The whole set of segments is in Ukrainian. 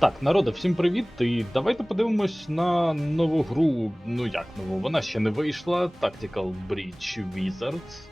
Так, народи, всім привіт! І давайте подивимось на нову гру. Ну як нову, вона ще не вийшла. Tactical Bridge Wizards.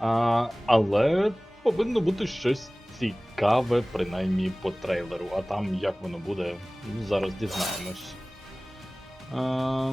А, але повинно бути щось цікаве, принаймні по трейлеру. А там як воно буде, ну, зараз дізнаємось. А,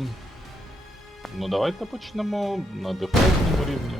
ну давайте почнемо на дефолтному рівні.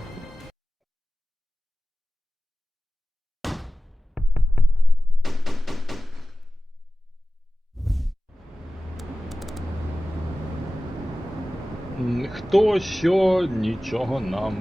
М, Хто що, нічого нам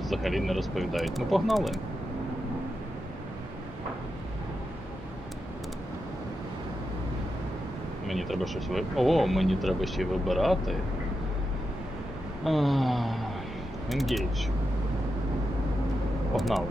взагалі не розповідають. Ну погнали. Мені треба щось ви... О, мені треба ще й вибирати. А, Engage. Погнали.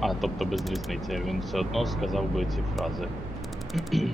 А, тобто без різниці, він все одно сказав би ці фрази.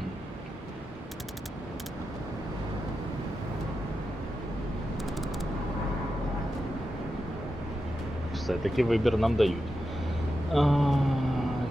Все-таки вибір нам дають. А,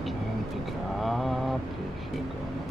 can pick up if you gonna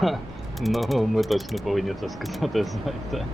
Ха, Ну, ми точно повинні це сказати, знаєте.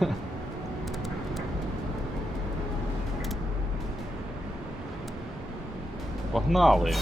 Погнали!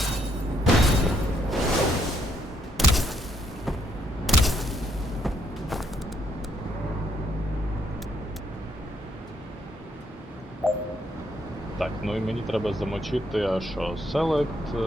Так, ну і мені треба замочити, а що? Select, е,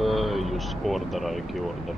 use order, а який ордер?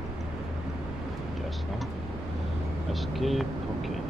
Ясно. Escape, окей.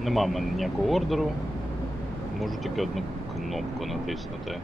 Нема в мене ніякого ордеру. Можу тільки одну кнопку натиснути.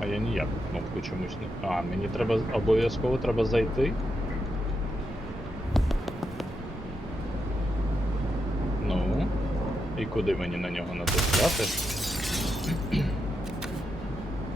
А я ніяку кнопку чомусь не. А, мені треба обов'язково треба зайти. Ну. Куди мені на нього натискати?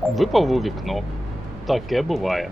Випав у вікно. Таке буває.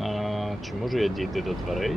А, чи можу я дійти до дверей?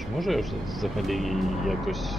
Чи можу я взагалі якось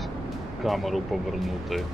камеру повернути?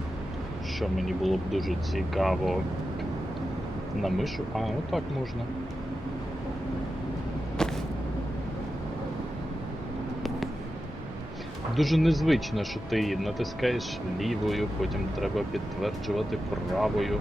Що мені було б дуже цікаво. На мишу? А, отак можна. Дуже незвично, що ти натискаєш лівою, потім треба підтверджувати правою.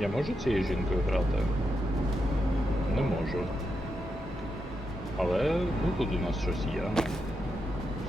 Я можу цією жінкою грати? Не можу. Але ну, тут у нас щось є.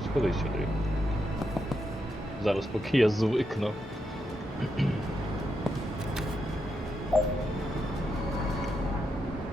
Сходи сюди. Зараз поки я звикну.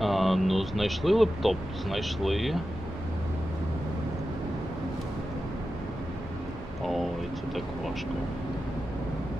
А, ну, знайшли лептоп, знайшли. Це так важко.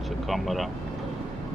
Це камера.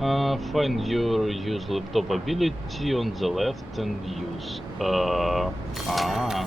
Uh, find your use laptop ability on the left and use. Uh, а.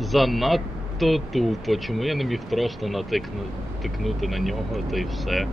Занадто тупо. Чому я не міг просто натикнути на нього та й все.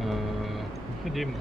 Uh, ходімо.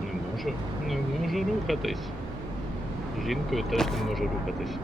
Не можу, не можу рухатись. Жінкою теж не можу рухатись.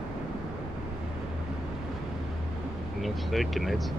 Ну все, кінець.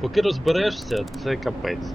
Поки розберешся, це капець.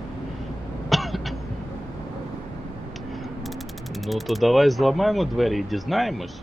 ну то давай зламаємо двері і дізнаємось.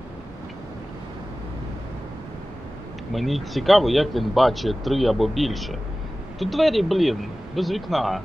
Мені цікаво, як він бачить три або більше. Тут двері, блін, без вікна.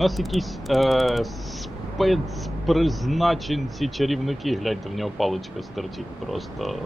У нас якісь е, спецпризначенці чарівники, гляньте, в нього паличка стерчить просто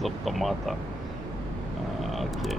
з, автомата. А, окей.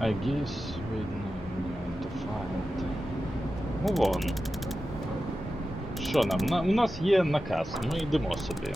I guess we need to find. Ну вон. Що нам? На, у нас є наказ, ми йдемо собі.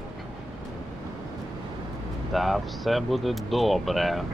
Та все буде добре.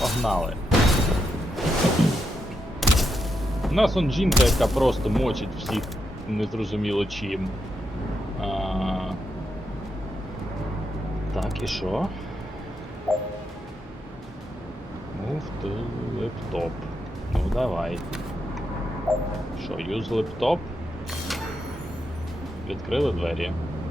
Погнали. У нас он жінка, яка просто мочить всіх незрозуміло чим. А, і що? Move to laptop. Ну давай. Що, use laptop? Відкрили двері.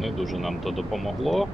Не дуже нам то допомогло.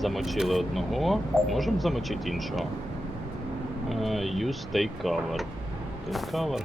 Замочили одного. Можемо замочити іншого. Е, Use take cover. Take cover.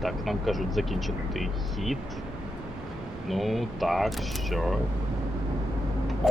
Так, нам кажуть закінчити хід. Ну, так, що. А,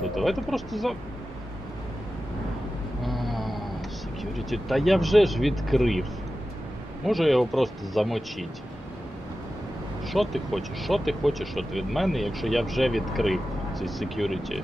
то давайте просто за. Security. Та я вже ж відкрив. Можу його просто замочити. Що ти хочеш? Що ти хочеш от від мене, якщо я вже відкрив цей security?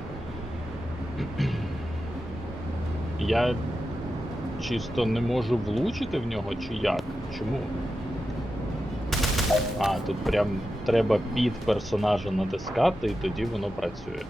Я чисто не можу влучити в нього чи як? Чому? А, тут прям треба під персонажа натискати і тоді воно працює.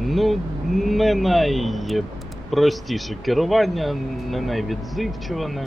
Ну, не найпростіше керування, не найвідзивчуване.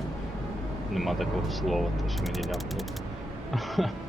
Нема такого слова, теж мені ляпнув.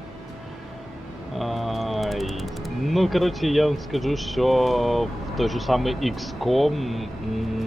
Ну, коротше, я вам скажу, що в той же самий XCOM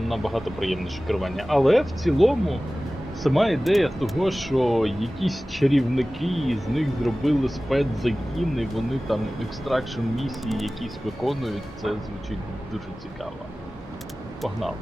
набагато приємніше керування. Але в цілому сама ідея того, що якісь чарівники з них зробили спецзагін, і вони там екстракшн місії якісь виконують, це звучить дуже цікаво. Погнали.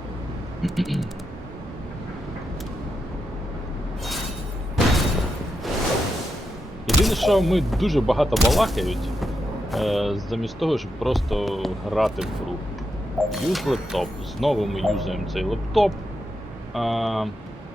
Єдине, що ми дуже багато балакають, е, замість того, щоб просто грати в гру. Use лептоп. Знову ми юзаємо цей лептоп.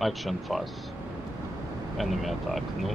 Action Fast. Enemy Attack. Ну,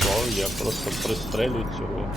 що, я просто пристрелю цього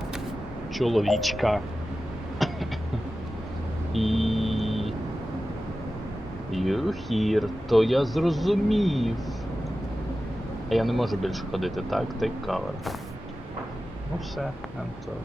чоловічка. І. Here, то я зрозумів. А я не можу більше ходити, так? Take cover. Ну все, enter.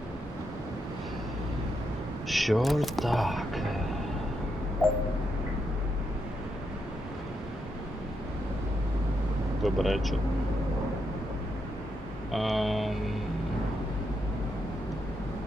Що так? Вибирай. Ем...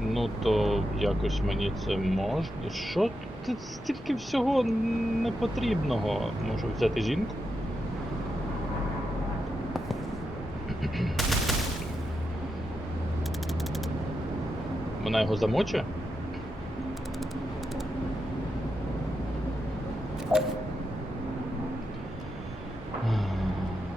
Ну то якось мені це можна. Що тут стільки всього непотрібного? Можу взяти жінку? Вона його замочує?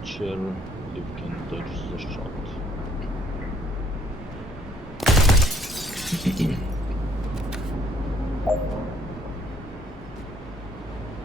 feature you can dodge the shot.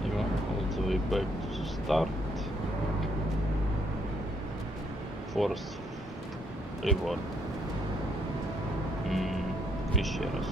You are all the way back to the start. Force Reward. М, І ще раз.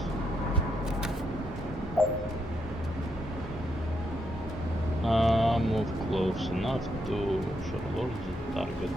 А, move close enough to the target.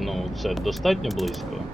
Ну, це достатньо близько.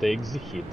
Take the hit.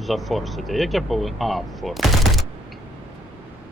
Зафорсити. Як я повинен. А, форс.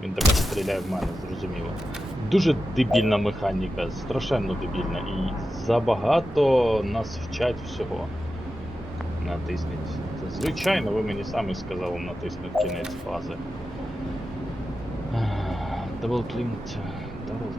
Він тепер стріляє в мене, зрозуміло. Дуже дебільна механіка, страшенно дебільна. І забагато нас вчать всього. Натисніть. Це, звичайно, ви мені самі сказали натиснуть кінець фази. Click. Double.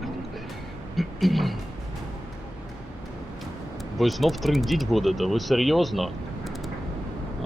Ви знов трендіть будете, ви серйозно?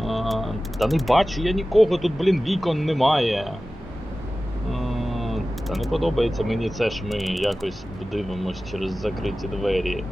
А, та не бачу я нікого, тут, блін, вікон немає. Та не подобається мені це ж ми якось дивимось через закриті двері.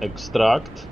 Екстракт.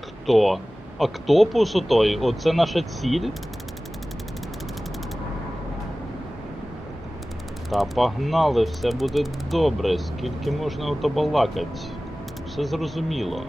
Хто? Октопус отой? Оце наша ціль? Та погнали, все буде добре. Скільки можна ото балакать? Все зрозуміло.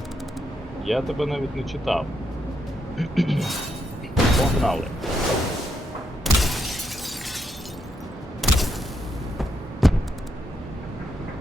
Я тебе навіть не читав. Погнали.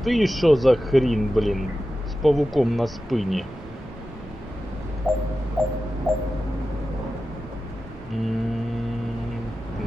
Ти що за хрін, блін, з павуком на спині?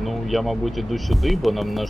Ну, я, мабуть, іду сюди, бо нам наш...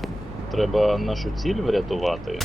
треба нашу ціль врятувати.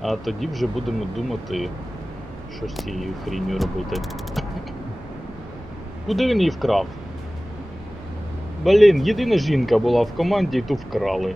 А тоді вже будемо думати, що з цією хрінню робити. Куди він її вкрав? Блін, єдина жінка була в команді і ту вкрали.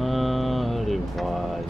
А, Рівайн.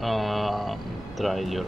А, Try your.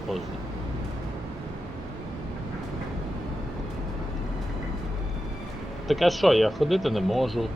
Так а що, я ходити не можу.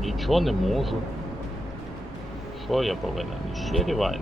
Нічого не можу. Що я повинен? Ще рівайн.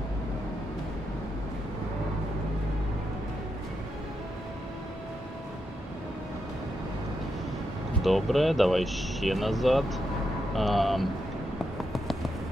Добре, давай ще назад. А,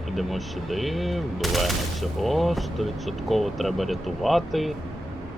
Йдемо сюди, вбиваємо цього. 100% треба рятувати.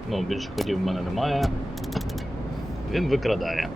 Ну, більше ходів в мене немає. Він викрадає.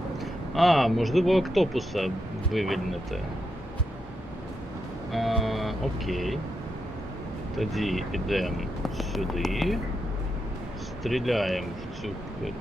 А, можливо, октопуса вивільнити. А, окей. Тоді йдемо сюди. Стріляємо в цю.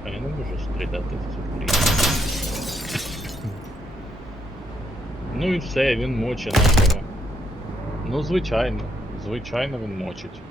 А я не можу стріляти в цю хрінь. Ну і все, він мочить нашого. Ну, звичайно. Звичайно, він мочить.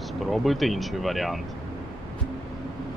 Спробуйте інший варіант.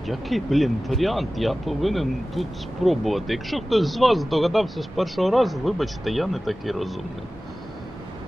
Який, блін, варіант я повинен тут спробувати. Якщо хтось з вас догадався з першого разу, вибачте, я не такий розумний.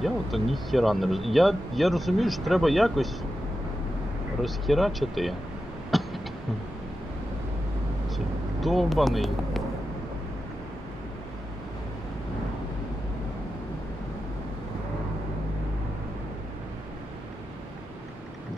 Я ото ніхіра не розумію. Я, я розумію, що треба якось розхерачити. Це довбаний.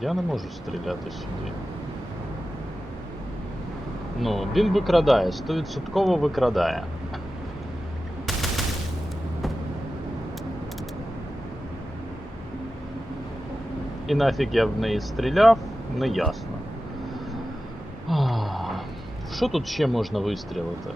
Я не можу стріляти сюди. Ну, він викрадає, 100% викрадає. І нафіг я в неї стріляв, не ясно. Що тут ще можна вистрілити?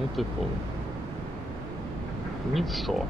Ну, типу. Ні в що.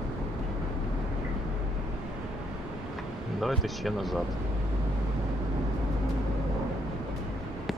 Давайте ще назад.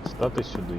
Стати сюди.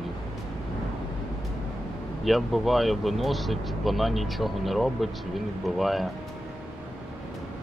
Я вбиваю, виносить, вона нічого не робить, він вбиває.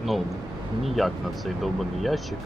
Ну, ніяк на цей довбаний ящик.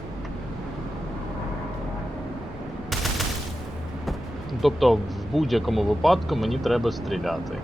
Тобто в будь-якому випадку мені треба стріляти.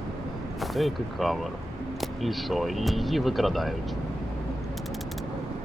Take a cover. І що? І її викрадають.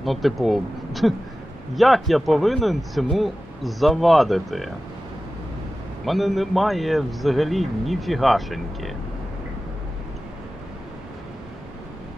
Ну, типу, як я повинен цьому завадити? У мене немає взагалі ніфігашеньки.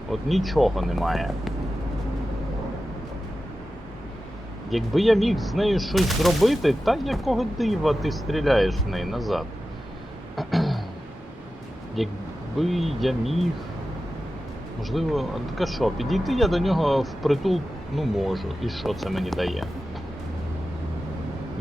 От нічого немає. Якби я міг з нею щось зробити, та якого дива ти стріляєш в неї назад? Якби я міг. Можливо, так що, підійти я до нього впритул ну можу. І що це мені дає?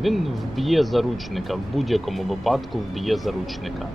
Він вб'є заручника, в будь-якому випадку вб'є заручника.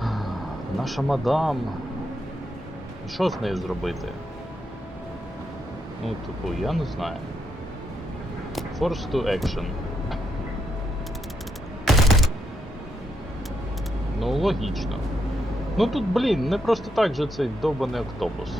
Наша мадам. Що з нею зробити? Ну, типу, я не знаю. Force to action. Ну, логічно. Ну тут, блін, не просто так же цей довбаний октопус.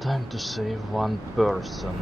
Time to save one person.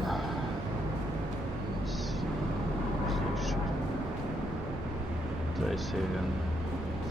Try saving.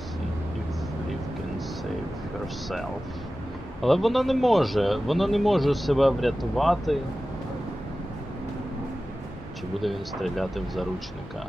See if Liv can save herself. Але вона не може. Вона не може себе врятувати. Чи буде він стріляти в заручника?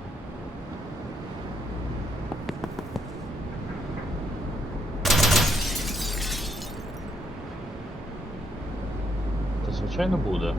Та звичайно буде.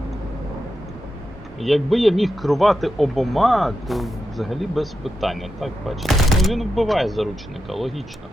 Якби я міг керувати обома, то взагалі без питання, так бачите. Ну він вбиває заручника, логічно.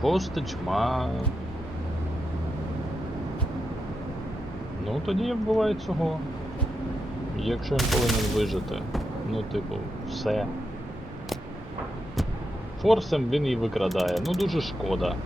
Хостич ма. Ну тоді я вбиваю цього. Якщо він повинен вижити. Ну, типу, все. Форсом він її викрадає. Ну дуже шкода.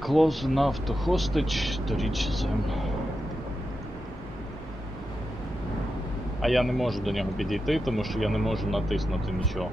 Close enough to hostage to reach them. А я не можу до нього підійти, тому що я не можу натиснути нічого.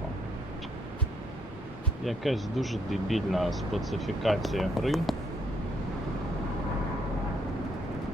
Якась дуже дебільна специфікація гри.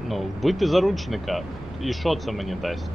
Ну, вбити заручника. І що це мені дасть?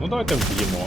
Ну давайте вб'ємо.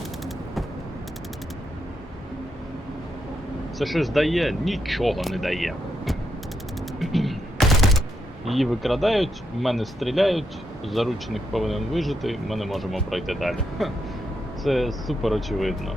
Це щось дає? Нічого не дає. Її викрадають, в мене стріляють, заручник повинен вижити, ми не можемо пройти далі. Це супер очевидно.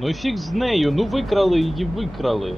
Ну і фіг з нею, ну викрали її, викрали.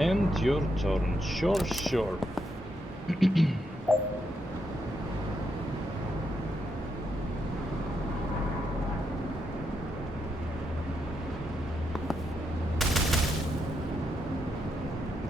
And your turn. Sure, sure.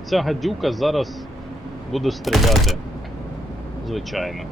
Ця гадюка зараз буде стріляти. Звичайно.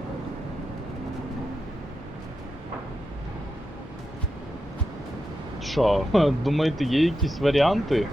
Що, думаєте, є якісь варіанти?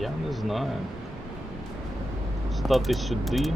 Я не знаю. Стати сюди.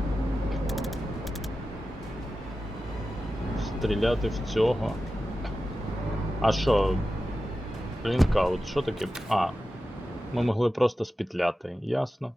Стріляти в цього. А що? Блінкаут, що таке? А. Ми могли просто спітляти, ясно.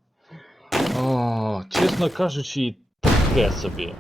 О, чесно кажучи, таке собі.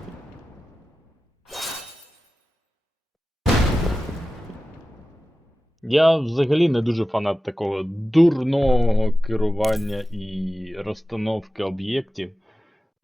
Я взагалі не дуже фанат такого дурного керування і розстановки об'єктів.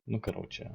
Ну, коротше.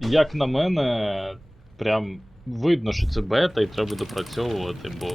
Як на мене, прям видно, що це бета і треба допрацьовувати, бо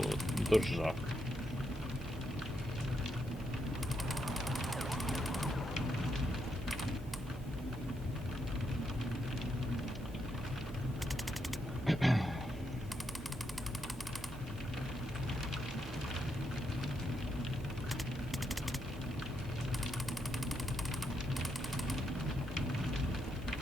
то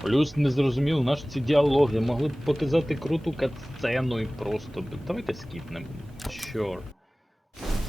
Плюс не зрозуміло, наші ці діалоги могли б показати круту катсцену і просто. Давайте скіпнемо. Sure.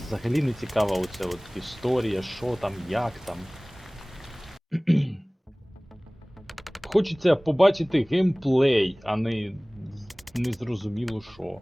Взагалі не цікава оця от історія, що там, як там. Хочеться побачити геймплей, а не незрозуміло що.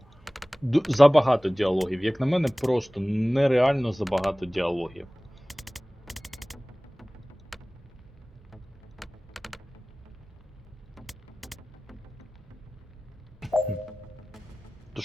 Д- Забагато діалогів. Як на мене, просто нереально забагато діалогів.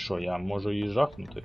Що, я можу її жахнути?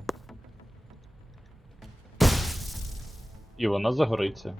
І вона загориться.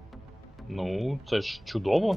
Ну, це ж чудово.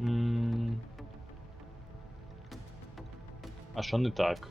М. А що не так?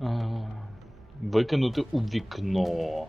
А, Викинути у вікно.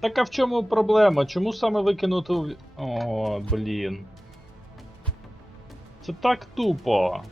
Так а в чому проблема? Чому саме викинути у ві... О, блін. Це так тупо.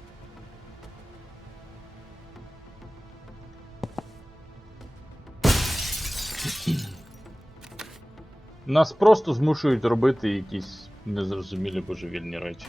Нас просто змушують робити якісь незрозумілі божевільні речі.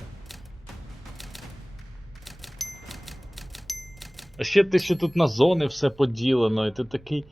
А ще те, що тут на зони все поділено, і ти такий.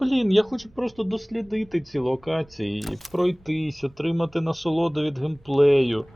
Блін, я хочу просто дослідити ці локації, пройтись, отримати насолоду від геймплею.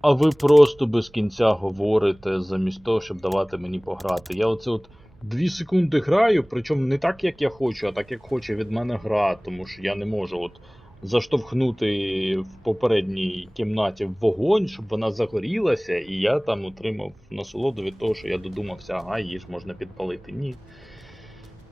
А ви просто без кінця говорите, замість того, щоб давати мені пограти. Я оце от 2 секунди граю, причому не так, як я хочу, а так, як хоче від мене гра, тому що я не можу от заштовхнути в попередній кімнаті вогонь, щоб вона загорілася, і я там отримав насолоду від того, що я додумався, ага, її ж можна підпалити. Ні.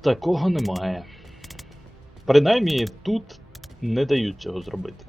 Такого немає. Принаймні тут не дають цього зробити.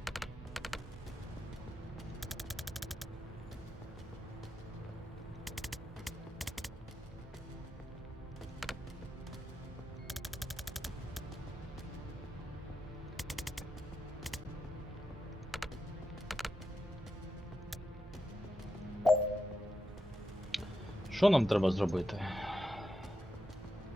Що нам треба зробити?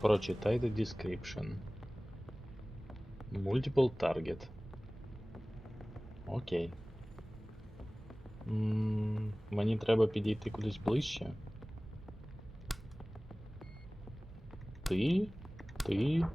Прочитайте description. Multiple target. Окей. М, Мені треба підійти кудись ближче. Ти? Ти?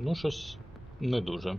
Ну, щось не дуже.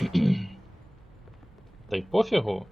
Та й пофігу.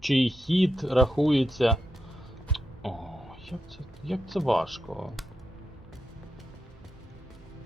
Чий хід рахується. О, як це, як це важко.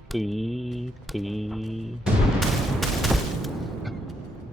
Ти, ти.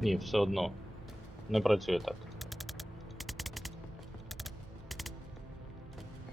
Ні, все одно. Не працює так.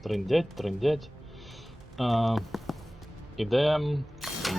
Триндять, триндять. Ідем,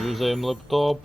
юзаємо лептоп.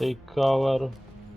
Take cover.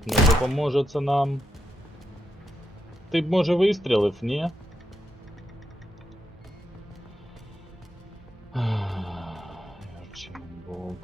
Не допоможе це нам. Ти б може вистрілив, ні?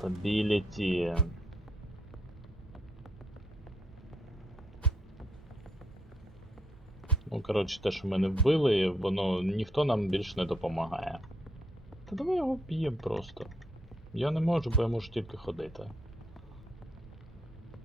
Ability. Ну, коротше, те, що ми не вбили, воно ніхто нам більш не допомагає. Та давай його б'ємо просто. Я не можу, бо я можу тільки ходити.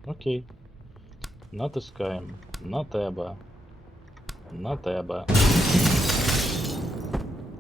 Окей. Натискаємо на тебе. На тебе.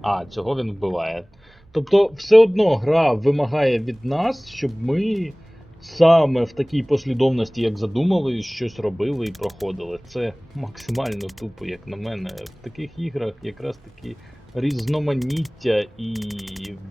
А, цього він вбиває. Тобто, все одно гра вимагає від нас, щоб ми саме в такій послідовності, як задумали, щось робили і проходили. Це максимально тупо, як на мене. В таких іграх якраз таки різноманіття і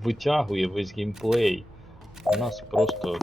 витягує весь геймплей. У нас просто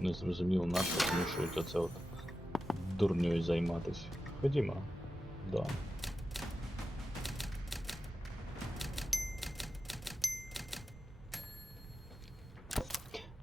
не зрозуміло, на змушують оце от дурньою займатися. Ходімо. Да.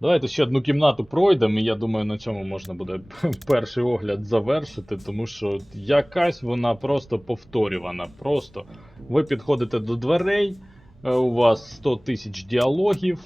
Давайте ще одну кімнату пройдемо, і я думаю, на цьому можна буде перший огляд завершити, тому що якась вона просто повторювана. Просто ви підходите до дверей, е, у вас 100 тисяч діалогів,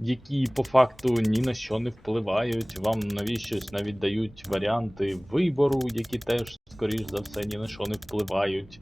які по факту ні на що не впливають. Вам навіщось навіть дають варіанти вибору, які теж, скоріш за все, ні на що не впливають.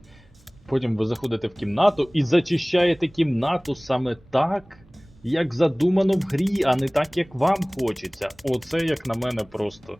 Потім ви заходите в кімнату і зачищаєте кімнату саме так, як задумано в грі, а не так, як вам хочеться. Оце, як на мене, просто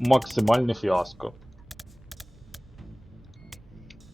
максимальне фіаско.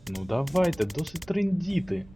Ну давайте, досить трендіти.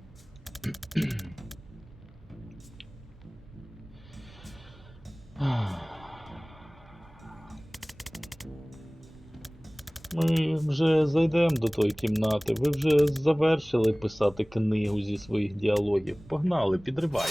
Ми вже зайдемо до тої кімнати. Ви вже завершили писати книгу зі своїх діалогів. Погнали, підривай.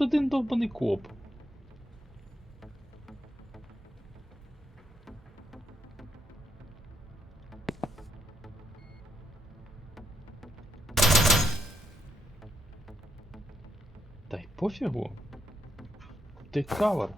Тут один довбаний коп. Та й пофігу. Ти кавер.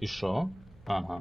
І що? Ага.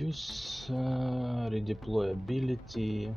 Use uh, redeployability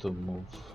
to move.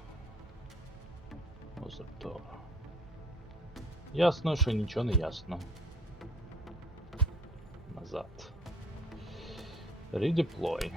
Door. Ясно, що нічого не ясно. Назад. Redeploy.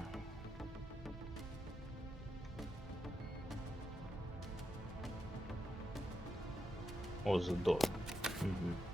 Other door. Угу.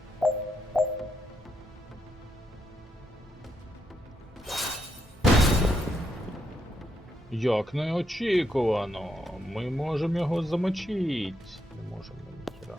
Як неочікувано. Ми можемо його замочити. Не можемо ніхіра.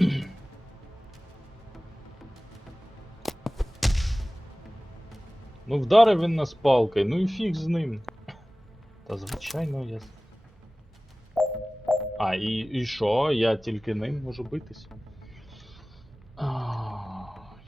ну вдарив він нас палкою, ну і фіг з ним. Та звичайно я. А, і, і що? Я тільки ним можу битись. А,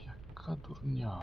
яка дурня.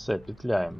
Все, петляємо.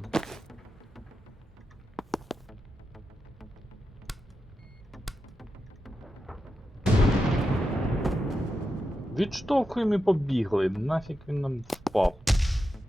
Відштовхуємо і побігли. Нафіг він нам впав.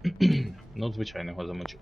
ну, звичайно, його замочив.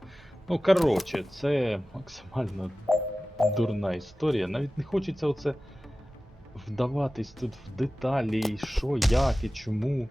Ну, коротше, це максимально дурна історія. Навіть не хочеться оце вдаватись тут в деталі, що, як і чому.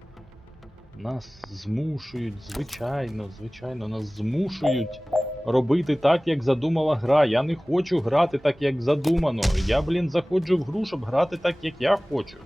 Нас змушують, звичайно, звичайно, нас змушують робити так, як задумала гра. Я не хочу грати так, як задумано. Я, блін, заходжу в гру, щоб грати так, як я хочу.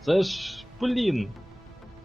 Це ж, блін,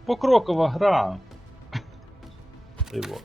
покрокова гра. Реворд.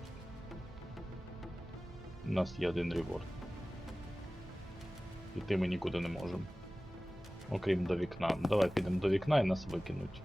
У нас є один реворд. Іти ми нікуди не можемо. Окрім до вікна. Давай підемо до вікна і нас викинуть.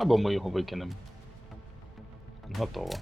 Або ми його викинемо. Готово.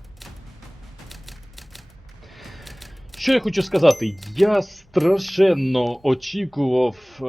Що я хочу сказати? Я страшенно очікував е,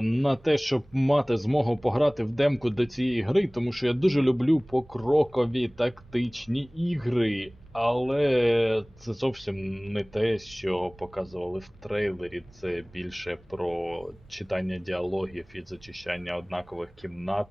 на те, щоб мати змогу пограти в демку до цієї гри, тому що я дуже люблю покрокові тактичні ігри. Але це зовсім не те, що показували в трейлері. Це більше про читання діалогів і зачищання однакових кімнат.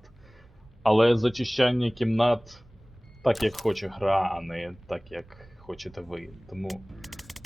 Але зачищання кімнат так, як хоче гра, а не так, як хочете ви. Тому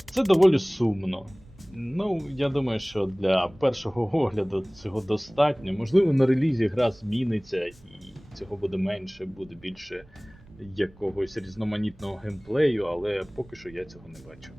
це доволі сумно. Ну, я думаю, що для першого огляду цього достатньо. Можливо, на релізі гра зміниться і цього буде менше, буде більше якогось різноманітного геймплею, але поки що я цього не бачу.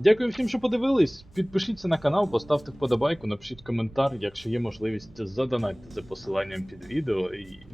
Дякую всім, що подивились. Підпишіться на канал, поставте вподобайку, напишіть коментар, якщо є можливість задонатьте за посиланням під відео, і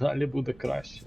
далі буде краще.